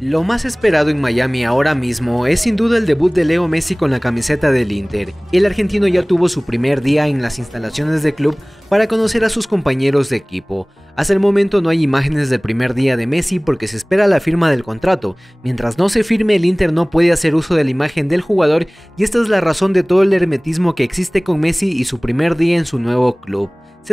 Lo más esperado en Miami ahora mismo es sin duda el debut de Leo Messi con la camiseta del Inter. El argentino ya tuvo su primer día en las instalaciones del club para conocer a sus compañeros de equipo. Hasta el momento no hay imágenes del primer día de Messi porque se espera la firma del contrato. Mientras no se firme el Inter no puede hacer uso de la imagen del jugador y esta es la razón de todo el hermetismo que existe con Messi y su primer día en su nuevo club. Se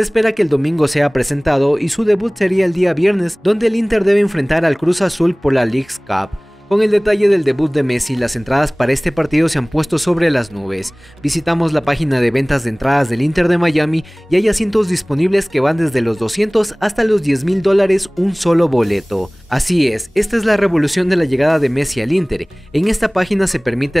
espera que el domingo sea presentado y su debut sería el día viernes, donde el Inter debe enfrentar al Cruz Azul por la League's Cup. Con el detalle del debut de Messi, las entradas para este partido se han puesto sobre las nubes. Visitamos la página de ventas de entradas del Inter de Miami y hay asientos disponibles que van desde los 200 hasta los 10 mil dólares un solo boleto. Así es, esta es la revolución de la llegada de Messi al Inter. En esta página se permite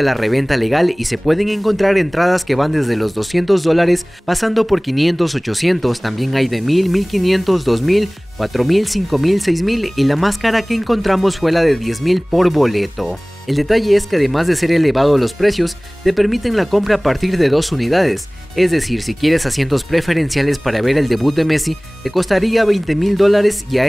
la reventa legal y se pueden encontrar entradas que van desde los 200 dólares pasando por 500, 800, también hay de 1000, 1500, 2000, 4000, 5000, 6000 y la más cara que encontramos fue la de 10000 por boleto. El detalle es que además de ser elevados los precios, te permiten la compra a partir de dos unidades, es decir, si quieres asientos preferenciales para ver el debut de Messi, te costaría 20 mil dólares y a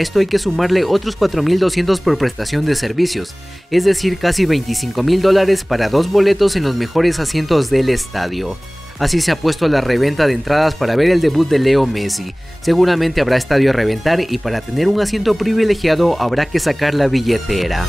esto hay que sumarle otros 4.200 por prestación de servicios, es decir, casi 25 mil dólares para dos boletos en los mejores asientos del estadio. Así se ha puesto la reventa de entradas para ver el debut de Leo Messi. Seguramente habrá estadio a reventar y para tener un asiento privilegiado habrá que sacar la billetera.